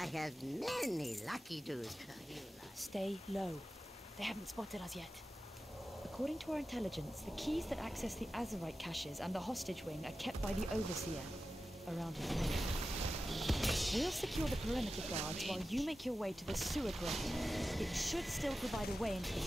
I have many lucky doos. Stay low. They haven't spotted us yet. According to our intelligence, the keys that access the Azerite caches and the hostage wing are kept by the Overseer around his neck. We'll secure the perimeter guards while you make your way to the sewer grate. It should still provide a way into the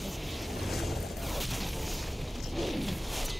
prison.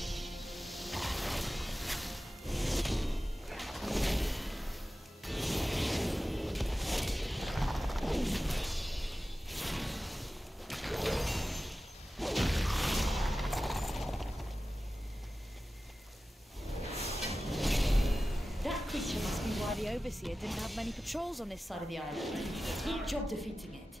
Overseer didn't have many patrols on this side of the island. Good job defeating it.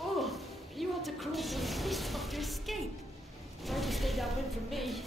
Oh, you had to crawl to the beast after escape. Try to stay downwind from me.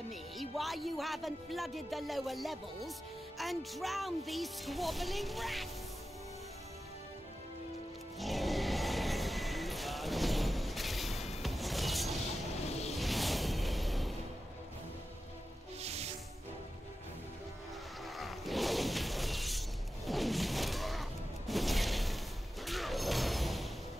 To me why you haven't flooded the lower levels and drowned these squabbling rats.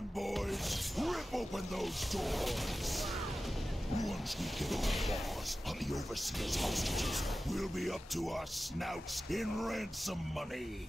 On, boys! Rip open those doors! Once we get our paws on the Overseer's hostages, we'll be up to our snouts in ransom money.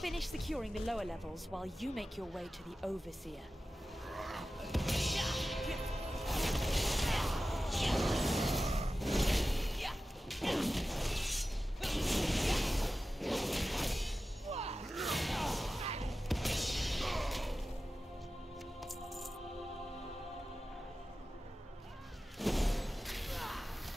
finish securing the lower levels while you make your way to the Overseer.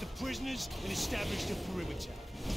The prisoners and established a perimeter.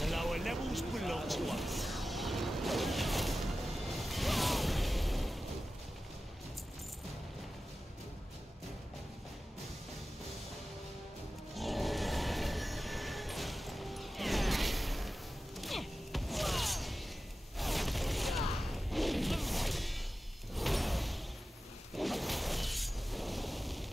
The lower levels belong to us.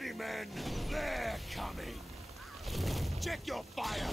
Ready, men! They're coming! Check your fire!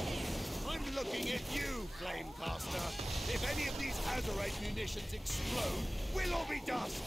I'm looking at you, Flamecaster! If any of these Azerite munitions explode, we'll all be dust!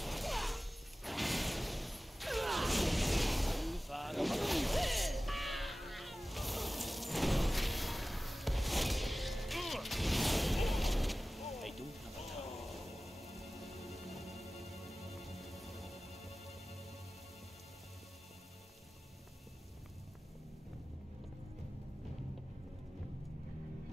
I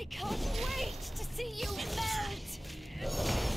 I can't wait to see you melt!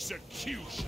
Execution.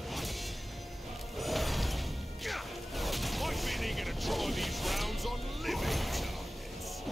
I've been eager to try these rounds on living targets.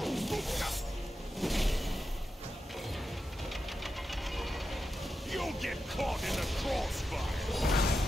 You'll get caught in the crossfire.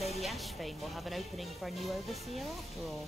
Lady Ashvane will have an opening for a new overseer after all.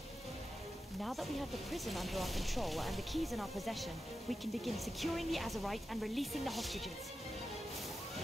Now that we have the prison under our control and the keys in our possession, we can begin securing the Azerite and releasing the hostages.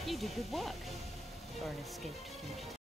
You did good work for an escaped fugitive.